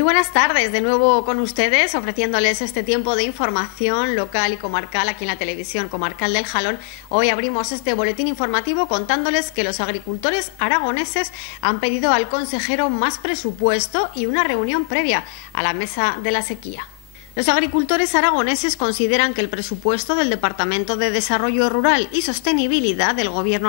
buenas tardes, de nuevo con ustedes, ofreciéndoles este tiempo de información local y comarcal aquí en la televisión comarcal del Jalón. Hoy abrimos este boletín informativo contándoles que los agricultores aragoneses han pedido al consejero más presupuesto y una reunión previa a la mesa de la sequía. Los agricultores aragoneses consideran que el presupuesto del Departamento de Desarrollo Rural y Sostenibilidad del Gobierno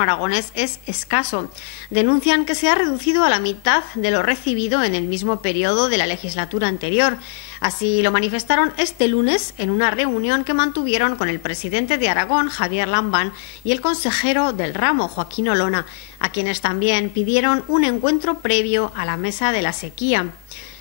aragonés es escaso. Denuncian que se ha reducido a la mitad de lo recibido en el mismo periodo de la legislatura anterior. Así lo manifestaron este lunes en una reunión que mantuvieron con el presidente de Aragón, Javier Lambán, y el consejero del ramo, Joaquín Olona, a quienes también pidieron un encuentro previo a la mesa de la sequía.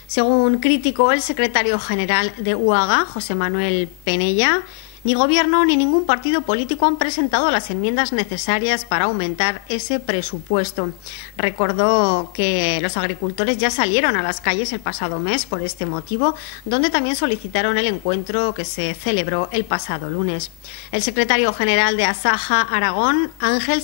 Según criticó el secretario general de UAGA, José Manuel Penella, ni gobierno ni ningún partido político han presentado las enmiendas necesarias para aumentar ese presupuesto. Recordó que los agricultores ya salieron a las calles el pasado mes por este motivo, donde también solicitaron el encuentro que se celebró el pasado lunes. El secretario general de Asaja Aragón, Ángel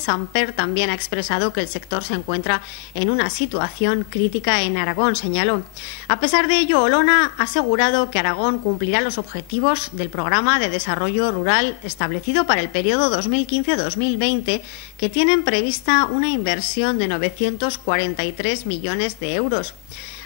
Samper, también ha expresado que el sector se encuentra en una situación crítica en Aragón, señaló. A pesar de ello, Olona ha asegurado que Aragón cumplirá los objetivos del programa de desarrollo Rural establecido para el periodo 2015-2020, que tienen prevista una inversión de 943 millones de euros.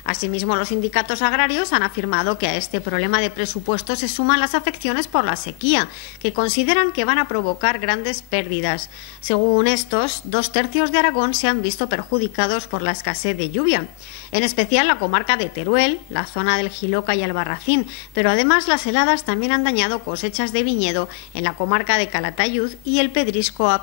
Asimismo, los sindicatos agrarios han afirmado que a este problema de presupuesto se suman las afecciones por la sequía, que consideran que van a provocar grandes pérdidas. Según estos, dos tercios de Aragón se han visto perjudicados por la escasez de lluvia, en especial la comarca de Teruel, la zona del Giloca y Albarracín, pero además las heladas también han dañado cosechas de viñedo en la comarca de Calatayud y el pedrisco ha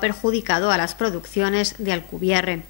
perjudicado a las producciones de Alcubierre.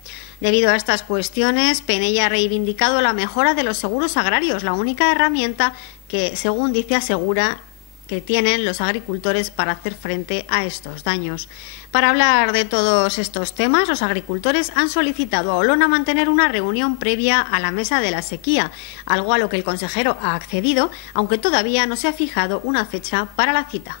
Debido a estas cuestiones, Penella ha reivindicado la mejora de los seguros agrarios, la única herramienta que, según dice, asegura que tienen los agricultores para hacer frente a estos daños. Para hablar de todos estos temas, los agricultores han solicitado a Olona mantener una reunión previa a la mesa de la sequía, algo a lo que el consejero ha accedido, aunque todavía no se ha fijado una fecha para la cita.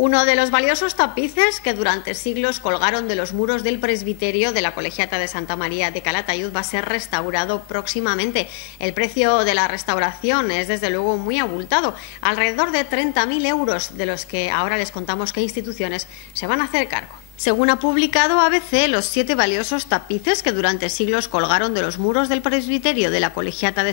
Uno de los valiosos tapices que durante siglos colgaron de los muros del presbiterio de la Colegiata de Santa María de Calatayud va a ser restaurado próximamente. El precio de la restauración es desde luego muy abultado, alrededor de 30.000 euros, de los que ahora les contamos qué instituciones se van a hacer cargo. Según ha publicado ABC, los siete valiosos tapices que durante siglos colgaron de los muros del presbiterio de la Colegiata de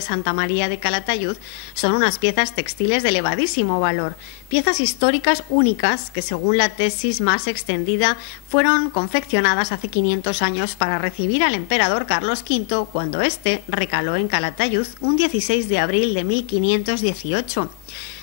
Santa María de Calatayud son unas piezas textiles de elevadísimo valor, piezas históricas únicas que, según la tesis más extendida, fueron confeccionadas hace 500 años para recibir al emperador Carlos V cuando éste recaló en Calatayud un 16 de abril de 1518.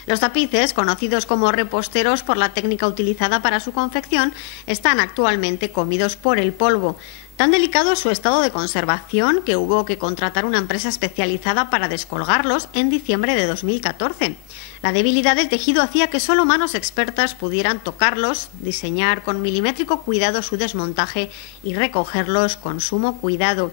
Los tapices, conocidos como reposteros por la técnica utilizada para su confección, están actualmente comidos por el polvo. Tan delicado es su estado de conservación que hubo que contratar una empresa especializada para descolgarlos en diciembre de 2014. La debilidad del tejido hacía que solo manos expertas pudieran tocarlos, diseñar con milimétrico cuidado su desmontaje y recogerlos con sumo cuidado.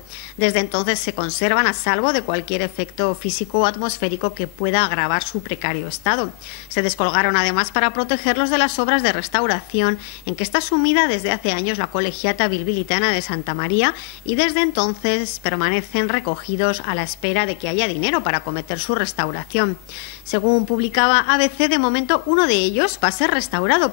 Desde entonces se conservan a salvo de cualquier efecto físico o atmosférico que pueda agravar su precario estado. Se descolgaron además para protegerlos de las obras de restauración en que está sumida desde hace años la colegiata bilbilitana de Santa María y desde entonces permanecen recogidos a la espera de que haya dinero para cometer su restauración. Según publicaba ABC, de momento uno de ellos va a ser restaurado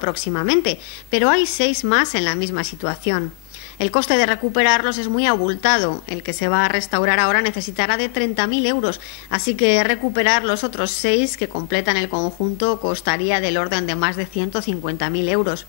próximamente, pero hay seis más en la misma situación. El coste de recuperarlos es muy abultado. El que se va a restaurar ahora necesitará de 30.000 euros, así que recuperar los otros seis que completan el conjunto costaría del orden de más de 150.000 euros.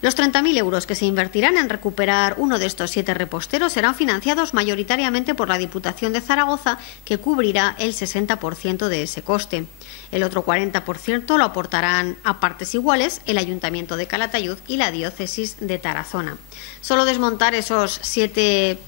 Los 30.000 euros que se invertirán en recuperar uno de estos siete reposteros serán financiados mayoritariamente por la Diputación de Zaragoza, que cubrirá el 60% de ese coste. El otro 40% lo aportarán a partes iguales el Ayuntamiento de Calatayud y la Diócesis de Tarazona. Solo desmontar esos siete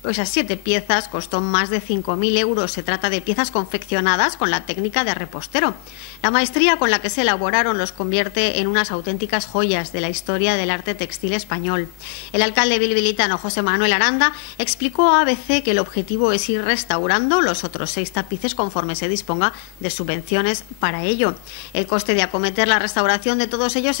esas siete piezas costó más de 5.000 euros. Se trata de piezas confeccionadas con la técnica de repostero. La maestría con la que se elaboraron los convierte en unas auténticas joyas de la historia del arte textil español. El alcalde bilbilitano José Manuel Aranda explicó a ABC que el objetivo es ir restaurando los otros seis tapices conforme se disponga de subvenciones para ello. El coste de acometer la restauración de todos ellos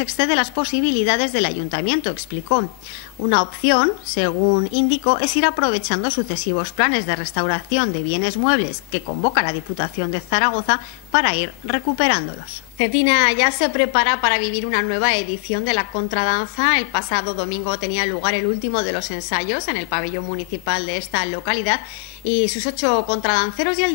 excede las posibilidades del ayuntamiento, explicó. Una opción, según indicó, es ir aprovechando sucesivos planes de restauración de bienes muebles que convoca la Diputación de Zaragoza para ir recuperándolos. Cetina ya se prepara para vivir una nueva edición de la contradanza. El pasado domingo tenía lugar el último de los ensayos en el pabellón municipal de esta localidad y sus ocho contradanceros y el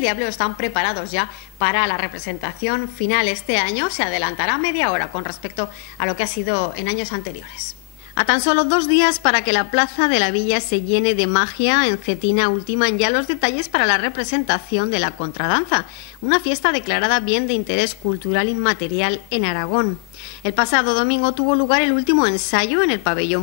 diablo están preparados ya para la representación final este año. Se adelantará media hora con respecto a lo que ha sido en años anteriores. A tan solo dos días para que la plaza de la villa se llene de magia, en Cetina ultiman ya los detalles para la representación de la contradanza, una fiesta declarada bien de interés cultural inmaterial en Aragón. El pasado domingo tuvo lugar el último ensayo en el pabellón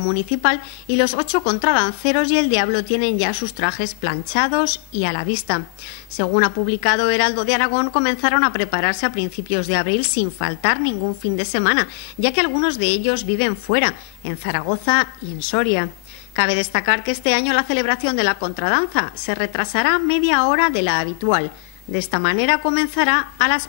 municipal y los ocho contradanceros y el diablo tienen ya sus trajes planchados y a la vista. Según ha publicado Heraldo de Aragón, comenzaron a prepararse a principios de abril sin faltar ningún fin de semana, ya que algunos de ellos viven fuera, en Zaragoza y en Soria. Cabe destacar que este año la celebración de la contradanza se retrasará media hora de la habitual. De esta manera comenzará a las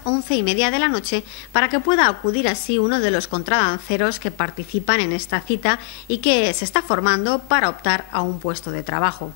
once y media de la noche para que pueda acudir así uno de los contradanceros que participan en esta cita y que se está formando para optar a un puesto de trabajo.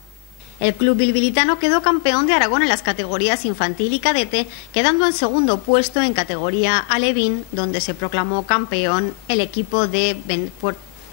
El club bilbilitano quedó campeón de Aragón en las categorías infantil y cadete, quedando en segundo puesto en categoría alevín, donde se proclamó campeón el equipo de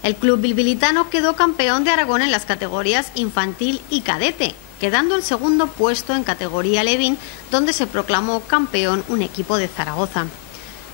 El club bilbilitano quedó campeón de Aragón en las categorías infantil y cadete, quedando en segundo puesto en categoría Levín, donde se proclamó campeón un equipo de Zaragoza.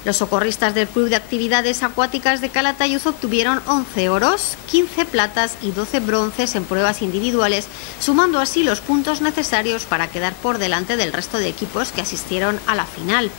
Los socorristas del Club de Actividades Acuáticas de Calatayud obtuvieron 11 oros, 15 platas y 12 bronces en pruebas individuales, sumando así los puntos necesarios para quedar por delante del resto de equipos que asistieron a la final.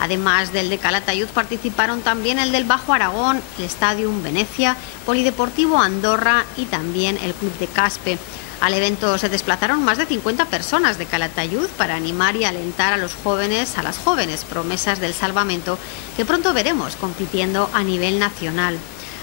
Además del de Calatayud participaron también el del Bajo Aragón, el Stadium Venecia, Polideportivo Andorra y también el Club de Caspe. Al evento se desplazaron más de 50 personas de Calatayud para animar y alentar a los jóvenes, a las jóvenes promesas del salvamento que pronto veremos compitiendo a nivel nacional.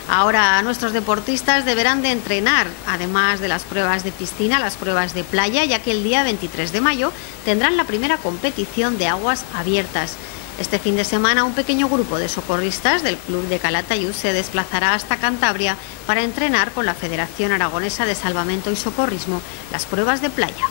Ahora nuestros deportistas deberán de entrenar, además de las pruebas de piscina, las pruebas de playa, ya que el día 23 de mayo tendrán la primera competición de aguas abiertas. Este fin de semana un pequeño grupo de socorristas del Club de Calatayud se desplazará hasta Cantabria para entrenar con la Federación Aragonesa de Salvamento y Socorrismo las pruebas de playa.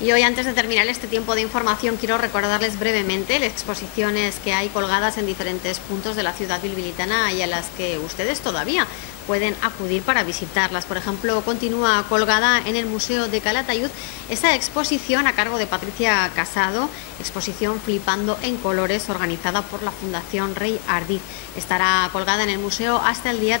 Y hoy, antes de terminar este tiempo de información, quiero recordarles brevemente las exposiciones que hay colgadas en diferentes puntos de la ciudad bilbilitana y a las que ustedes todavía pueden acudir para visitarlas. Por ejemplo, continúa colgada en el Museo de Calatayud esta exposición a cargo de Patricia Casado, exposición Flipando en Colores, organizada por la Fundación Rey Ardiz. Estará colgada en el museo hasta el día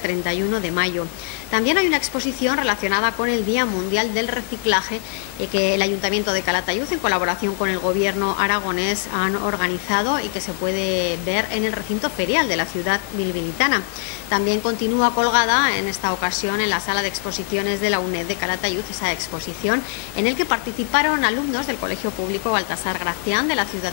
31 de mayo. También hay una exposición relacionada con el Día Mundial del Reciclaje eh, que el Ayuntamiento de Calatayud, en colaboración con el Gobierno aragonés, han organizado y que se puede ver en el recinto ferial de la ciudad bilbilitana. También continúa colgada en esta ocasión en la sala de exposiciones de la UNED de Calatayud esa exposición en el que participaron alumnos del Colegio Público Baltasar Gracián de la ciudad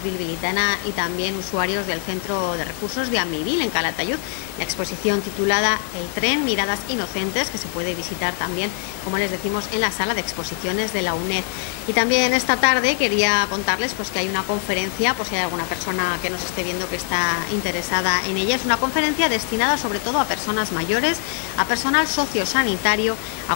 bilbilitana y también usuarios del Centro de Recursos de Amivil en Calatayud. La exposición titulada El tren, miradas inocentes que se puede visitar también, como les decimos, en la sala de exposiciones de la UNED. Y también esta tarde quería contarles pues que hay una conferencia, por si hay alguna persona que nos esté viendo que está interesada en ella. Es una conferencia destinada sobre todo a personas mayores, a personal sociosanitario, a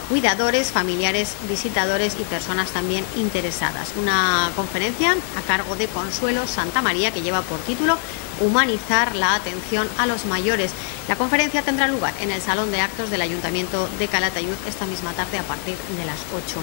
cuidadores, familiares, visitadores y personas también interesadas. Una conferencia a cargo de Consuelo Santa María que lleva por título Humanizar la atención a los mayores. La conferencia tendrá lugar en el Salón de Actos del Ayuntamiento de Calatayud esta misma tarde a partir de las 8.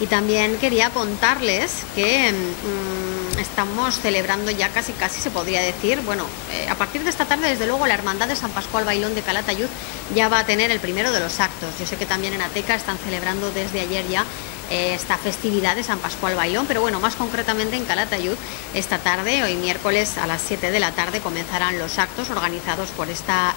Y también quería contarles que mm, estamos celebrando ya casi casi se podría decir, bueno, eh, a partir de esta tarde desde luego la Hermandad de San Pascual Bailón de Calatayud ya va a tener el primero de los actos. Yo sé que también en Ateca están celebrando desde ayer ya esta festividad de San Pascual Bailón, pero bueno, más concretamente en Calatayud, esta tarde, hoy miércoles a las 7 de la tarde, comenzarán los actos organizados por esta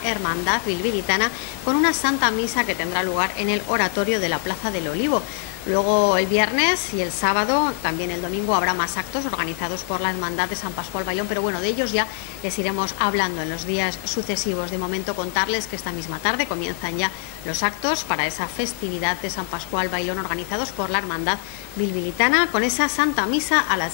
hermandad bilbilitana con una santa misa que tendrá lugar en el oratorio de la Plaza del Olivo. Luego el viernes y el sábado, también el domingo, habrá más actos organizados por la Hermandad de San Pascual Bailón, pero bueno, de ellos ya les iremos hablando en los días sucesivos. De momento contarles que esta misma tarde comienzan ya los actos para esa festividad de San Pascual Bailón organizados por la la Hermandad Bilbilitana con esa Santa Misa a las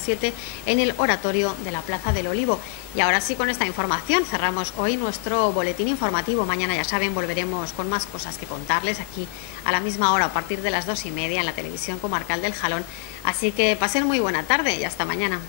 7 en el oratorio de la Plaza del Olivo. Y ahora sí, con esta información cerramos hoy nuestro boletín informativo. Mañana, ya saben, volveremos con más cosas que contarles aquí a la misma hora, a partir de las dos y media en la televisión comarcal del Jalón. Así que pasen muy buena tarde y hasta mañana.